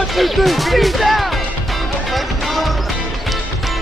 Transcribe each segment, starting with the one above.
He's down!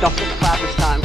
Doesn't clap this time.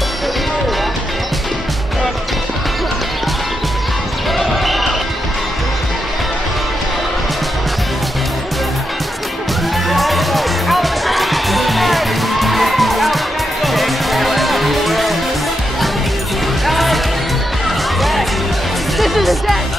This is a death!